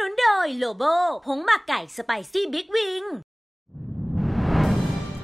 นุนโดยโลโบผงหมักไก่สไปซี่บิ๊กวิง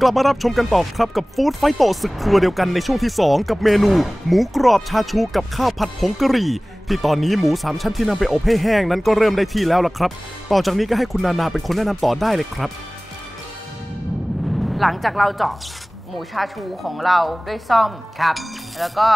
กลับมารับชมกันต่อครับกับฟู้ดไฟโตศึกครัวเดียวกันในช่วงที่ 2 กับเมนู หมูกรอบชาชูกับข้าวผัดผงกะหรี่ ที่ตอนนี้หมูสามชั้นที่นำไปอบให้แห้งนั้นก็เริ่มได้ที่แล้วล่ะครับ ต่อจากนี้ก็ให้คุณนานาเป็นคนแนะนำต่อได้เลยครับ หลังจากเราเจาะ หมูชาชูของเราด้วยซ่อม ครับ แล้วก็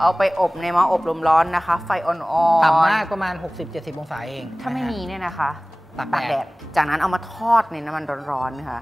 เอาไปอบในหม้ออบลมร้อนนะคะ ไฟอ่อนๆต่ำมากประมาณ 60-70 องศาเอง ถ้าไม่นะฮะมีเนี่ยนะคะตากแดด จากนั้นเอามาทอดในน้ำมันร้อนๆค่ะ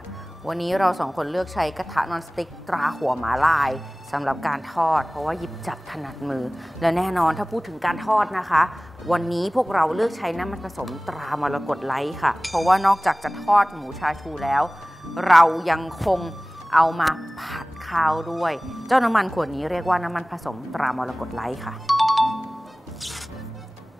วันนี้เราสองคนเลือกใช้กระทะ non-stick ตราหัวหมาลายสำหรับการทอด เพราะว่าหยิบจับถนัดมือ และแน่นอนถ้าพูดถึงการทอดนะคะ วันนี้พวกเราเลือกใช้น้ำมันผสมตรามรกตไลท์ค่ะ เพราะว่านอกจากจะทอดหมูชาชูแล้ว เรายังคง เอามาผัดข้าวด้วย เจ้าน้ำมันขวดนี้เรียกว่าน้ำมันผสมตรามรกตไลท์ค่ะ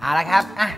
เอาละครับอะ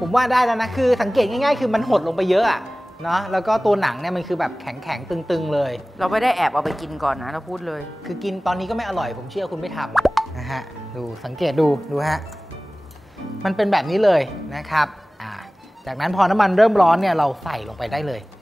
ผมว่าได้แล้วนะคือสังเกตง่ายๆ คือมันหดลงไปเยอะอะเนาะแล้วก็ตัวหนังเนี่ยมันคือแบบแข็งๆตึงๆเลย เราไม่ได้แอบเอาไปกินก่อนนะเราพูดเลย คือกินตอนนี้ก็ไม่อร่อยผมเชื่อคุณไม่ทำนะฮะดูสังเกตดูดูฮะมันเป็นแบบนี้เลยนะครับอ่าจากนั้นพอน้ำมันเริ่มร้อนเนี่ยเราใส่ลงไปได้เลยนะครับ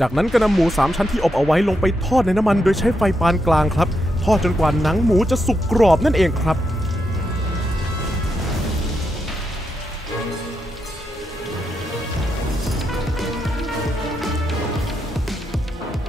จากนั้นก็นำหมูสามชั้นที่อบเอาไว้ลงไปทอดในน้ำมัน โดยใช้ไฟปานกลางครับ ทอดจนกว่าหนังหมูจะสุกกรอบนั่นเองครับ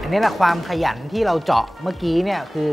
อันนี้แหละความขยันที่เราเจาะเมื่อกี้เนี่ยคือ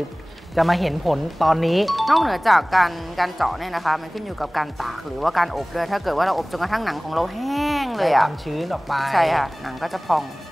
จะมาเห็นผลตอนนี้ นอกเหนือจากการการเจาะเนี่ยนะคะ มันขึ้นอยู่กับการตากหรือว่าการอบด้วย ถ้าเกิดว่าเราอบจนกระทั่งหนังของเราแห้งเลยคอะวามชื้นออกไป ใช่ค่ะ หนังก็จะพองอื้อหือ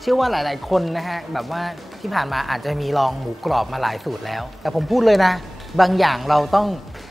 เชื่อว่าหลาย ๆ คนนะฮะแบบว่าที่ผ่านมาอาจจะมีลองหมูกรอบมาหลายสูตรแล้ว แต่ผมพูดเลยนะ บางอย่างเราต้อง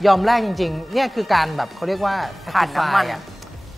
ยอมแลกจริง ๆ เนี่ยคือการแบบเขาเรียกว่าผ่านน้ำมัน sacrifice อะ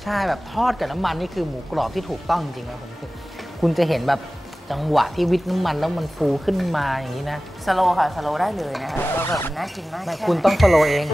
ใช่แบบทอดกับน้ำมันนี่คือหมูกรอบที่ถูกต้องจริงๆนะผมคือคุณจะเห็นแบบจังหวะที่วิทน้ำมันแล้วมันฟูขึ้นมาอย่างนี้นะสโลค่ะสโลได้เลยนะคะแล้วแบบมันน่ากินมากไม่แค่คุณไหนต้องสโลว์เอง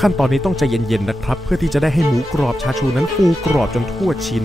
ขั้นตอนนี้ต้องใจเย็นๆนะครับ เพื่อที่จะได้ให้หมูกรอบชาชูนั้นฟูกรอบจนทั่วชิ้น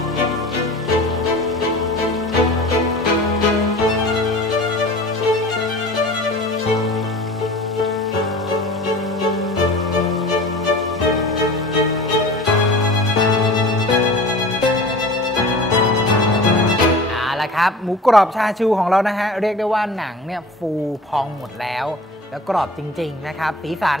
ละครับ หมูกรอบชาชูของเรานะฮะ เรียกได้ว่าหนังเนี่ยฟูพองหมดแล้ว แล้วกรอบจริง ๆ นะครับ สีสัน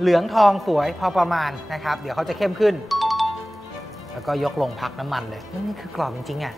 เหลืองทองสวยพอประมาณนะครับ เดี๋ยวเขาจะเข้มขึ้น แล้วก็ยกลงพักน้ำมันเลยนี่นี่คือกรอบจริงๆอะ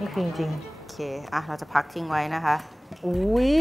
นี่คือจริงโอเค อะ เราจะพักทิ้งไว้นะคะ ๆอุ้ย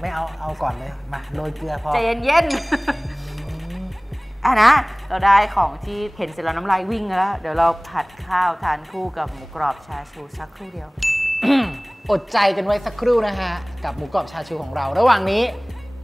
ไม่เอาเอาก่อนเลย มาโรยเกลือพอใจเย็นๆ อะนะ เราได้ของที่เห็นเสร็จแล้วน้ำลายวิ่งแล้ว เดี๋ยวเราผัดข้าวทานคู่กับหมูกรอบชาชูสักครู่เดียว อดใจกันไว้สักครู่นะฮะ กับหมูกรอบชาชูของเรา ระหว่างนี้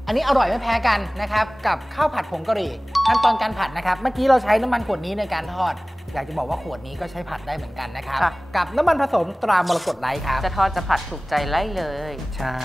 อันนี้อร่อยไม่แพ้กันนะครับ กับข้าวผัดผงกะหรี่ขั้นตอนการผัดนะครับ เมื่อกี้เราใช้น้ำมันขวดนี้ในการทอด อยากจะบอกว่าขวดนี้ก็ใช้ผัดได้เหมือนกันนะครับ ค่ะ กับน้ำมันผสมตรามรกตไลท์ครับ จะทอดจะผัดถูกใจไล่เลย ใช่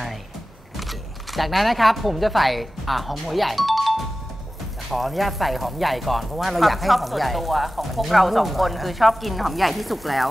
โอเคจากนั้นนะครับผมจะใส่อ่าหอมหัวใหญ่จะขออนุญาตใส่หอมใหญ่ก่อนเพราะว่าเราอยากให้ชอบหอมส่วใหนญ่ตัวของมันพวกเราสองนุ่มๆคนหน่อยนะคือชอบกินหอมใหญ่ที่สุกแล้ว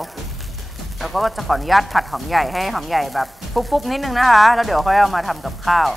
แล้วก็จะขออนุญาตผัดหอมใหญ่ให้หอมใหญ่แบบปุ๊บๆนิดนึงนะคะ แล้วเดี๋ยวค่อยเอามาทำกับข้าว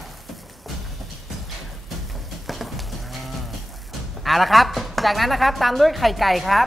เอาละครับ จากนั้นนะครับตามด้วยไข่ไก่ครับ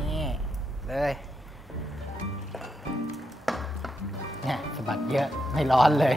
นี่เลยเนี่ยสะบัดเยอะไม่ร้อนเลย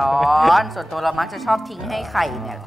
ร้อนส่วนตัวเรามักจะชอบทิ้งให้ไข่เนี่ย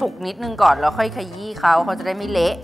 สุกนิดนึงก่อนแล้วค่อยขยี้เขาเขาจะได้ไม่เละ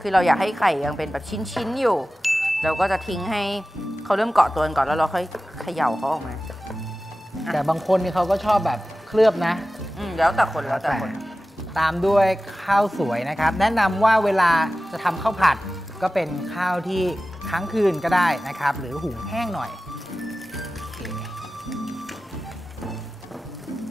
คือเราอยากให้ไข่ยังเป็นแบบชิ้นๆอยู่ เราก็จะทิ้งให้เขาเริ่มเกาะตัวกันก่อนแล้วเราค่อยเขย่าเขาออกมา แต่บางคนนี่เขาก็ชอบแบบเคลือบนะ อืมแล้วแต่คนแล้วแต่คน ตามด้วยข้าวสวยนะครับ แนะนำว่าเวลาจะทำข้าวผัดก็เป็นข้าวที่ค้างคืนก็ได้นะครับ หรือหุงแห้งหน่อยโอเค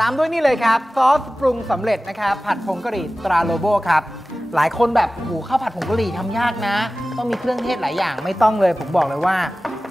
ตามด้วยนี่เลยครับซอสปรุงสำเร็จนะครับ ผัดผงกะหรี่ตราโลโบครับ หลายคนแบบหูข้าวผัดผงกะหรี่ทำยากนะ ต้องมีเครื่องเทศหลายอย่างไม่ต้องเลย ผมบอกเลยว่า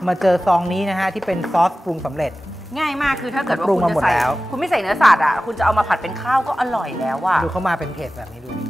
มาเจอซองนี้นะฮะที่เป็นซอสปรุงสำเร็จ ง่ายมากคือถ้าเกิดว่าปรุงคุณมาหมจะดใส่แล้ว คุณไม่ใส่เนื้อสัตว์อะคุณจะเอามาผัดเป็นข้าวก็อร่อยแล้วอะดูเข้ามาเป็นเพจแบบนี้ดูดิ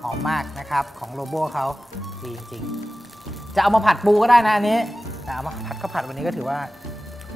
หอมมากนะครับ ของโลโบเขาดีจริงๆ จะเอามาผัดปูก็ได้นะอันนี้แต่เอามาผัดข้าวผัดวันนี้ก็ถือว่า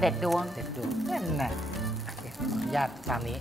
เด็ดดวง เด็ดดูนั่นน่ะโอเคขออนุญาตตามนี้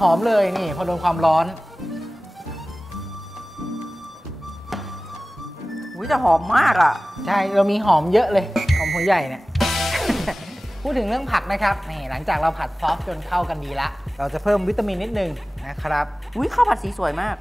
หอมเลยนี่พอโดนความร้อน อุ้ยแต่หอมมากอะ ใช่ เรามีหอมเยอะเลย หอมหัวใหญ่เนี่ย พูดถึงเรื่องผักนะครับ นี่หลังจากเราผัดซอสจนเข้ากันดีละ เราจะเพิ่มวิตามินนิดนึงนะครับ อุ้ยข้าวผัดสีสวยมาก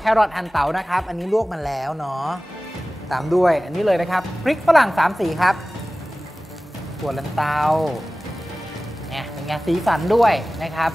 แครอทหั่นเต๋านะครับ อันนี้ลวกมาแล้วเนาะ ตามด้วยอันนี้เลยนะครับ พริกฝรั่ง3สีครับถั่วลันเตาเนี่ยเป็นไงสีสันด้วยนะครับ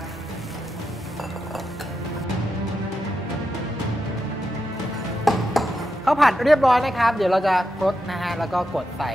ข้าวผัดเรียบร้อยนะครับ เดี๋ยวเราจะครดนะฮะแล้วก็กดใส่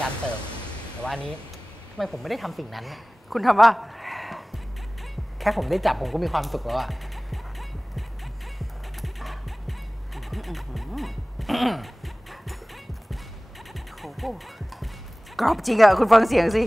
จานเสิร์ฟแต่ว่าอันนี้ทำไมผมไม่ได้ทำสิ่งนั้นเนี่ยคุณทำว่าแค่ผมได้จับผมก็มีความสุขแล้วอะโอ้โหกรอบจริงอะคุณฟังเสียงสิ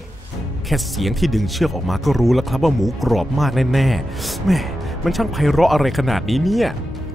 แค่เสียงที่ดึงเชือกออกมาก็รู้แล้วครับว่าหมูกรอบมากแน่ๆแม่มันช่างไพเราะอะไรขนาดนี้เนี่ย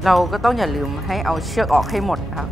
เราก็ต้องอย่าลืมให้เอาเชือกออกให้หมดนะคะ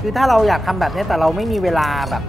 คือถ้าเราอยากทำแบบนี้แต่เราไม่มีเวลาแบบ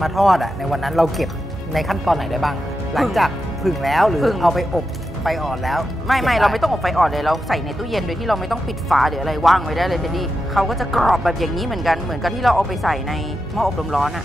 มาทอดอะในวันนั้นเราเก็บในขั้นตอนไหนได้บ้าง หลังจากผึ่งแล้วหรือผึ่งเอาไปอบไฟอ่อนแล้ว ไม่ไม่ก็บด้เราไม่ต้องอบไฟอ่อนเลยเราใส่ในตู้เย็นโดยที่เราไม่ต้องปิดฝาหรืออะไรว่างไว้ได้เลยเทดดี้เขาก็จะกรอบแบบอย่างนี้เหมือนกันเหมือนกับที่เราเอาไปใส่ในหม้ออบลมร้อนอะ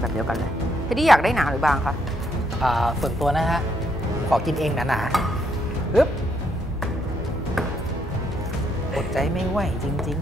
แบบเดียวกันเลยเทดดี้อยากได้หนาหรือบางคะอ่าส่วนตัวนะฮะผมขอกินเองหนาๆปึ๊บอด ใจไม่ไหวจริง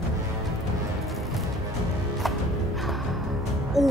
โอ้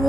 โห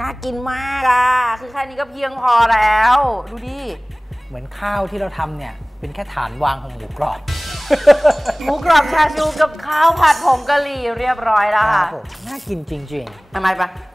น่ากินมากอะคือแค่นี้ก็เพียงพอแล้ว ดูดิๆเหมือนข้าวที่เราทำเนี่ย เป็นแค่ฐานวางของหมูกรอบ หมูกรอบชาชูกับข้าวผัดผงกะหรี่เรียบร้อยแล้วครัค่ะบผมน่ากินจริงทำไมปะๆ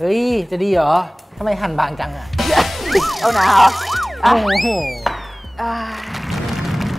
เฮ้ย จะดีเหรอทำไมหั่นบางจังอะเอาหนาเหรออะโอ้โหอ่า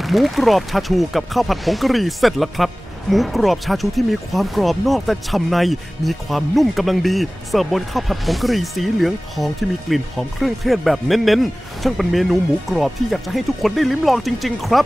หมูกรอบชาชูกับข้าวผัดผงกะหรี่เสร็จแล้วครับ หมูกรอบชาชูที่มีความกรอบนอกแต่ฉ่ำใน มีความนุ่มกำลังดี เสิร์ฟบนข้าวผัดผงกะหรี่สีเหลืองทองที่มีกลิ่นหอมเครื่องเทศแบบเน้นๆ ช่างเป็นเมนูหมูกรอบที่อยากจะให้ทุกคนได้ลิ้มลองจริง ๆ ครับ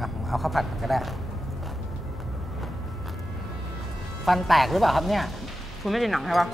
อะผมเอาข้าวผัดก่อนก็ได้ ฟันแตกหรือเปล่าครับเนี่ยคุณไม่ได้หนังใช่ปะ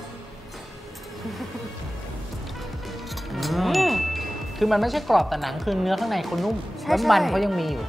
คือมันไม่ใช่กรอบแต่หนังคือเนื้อข้างในเขานุ่มใช่แล้วมันใช่เขายังมีอยู่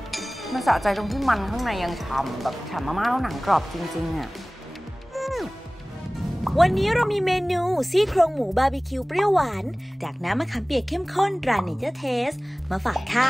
มันสะใจตรงที่มันข้างในยังฉ่ำแบบฉ่ำมากๆแล้วหนังกรอบจริงๆอะวันนี้เรามีเมนูซี่โครงหมูบาร์บีคิวเปรี้ยวหวาน จากน้ำมะขามเปียกเข้มข้นตราเนเจอร์เทส มาฝากค่ะ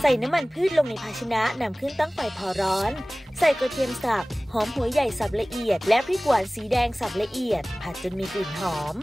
ใส่น้ำมันพืชลงในภาชนะนำขึ้นตั้งไฟพอร้อน ใส่กระเทียมสับ หอมหัวใหญ่สับละเอียด และพริกหวานสีแดงสับละเอียด ผัดจนมีกลิ่นหอม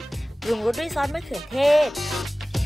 ปรุงรสด้วยซอสมะเขือเทศ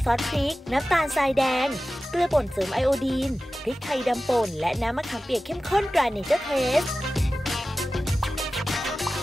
ซอสพริก น้ำตาลทรายแดง เกลือป่นเสริมไอโอดีน พริกไทยดำป่น และน้ำมะขามเปียกเข้มข้นตราเนเจอร์เทส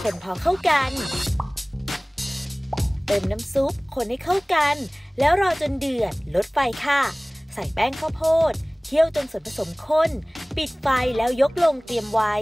คนพอเข้ากัน เติมน้ำซุป คนให้เข้ากัน แล้วรอจนเดือด ลดไฟค่ะ ใส่แป้งข้าวโพด เคี่ยวจนส่วนผสมข้น ปิดไฟแล้วยกลงเตรียมไว้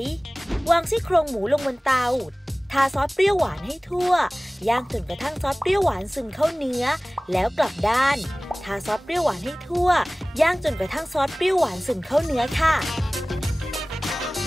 วางซี่โครงหมูลงบนเตา ทาซอสเปรี้ยวหวานให้ทั่ว ย่างจนกระทั่งซอสเปรี้ยวหวานซึมเข้าเนื้อ แล้วกลับด้าน ทาซอสเปรี้ยวหวานให้ทั่ว ย่างจนกระทั่งซอสเปรี้ยวหวานซึมเข้าเนื้อค่ะ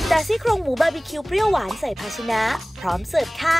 ตักซี่โครงหมูบาร์บีคิวเปรี้ยวหวานใส่ภาชนะ พร้อมเสิร์ฟค่ะ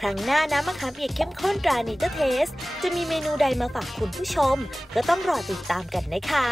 ครั้งหน้าน้ำมะขามเปียกเข้มข้นตราเนเจอร์เทส จะมีเมนูใดมาฝากคุณผู้ชม ก็ต้องรอติดตามกันนะคะ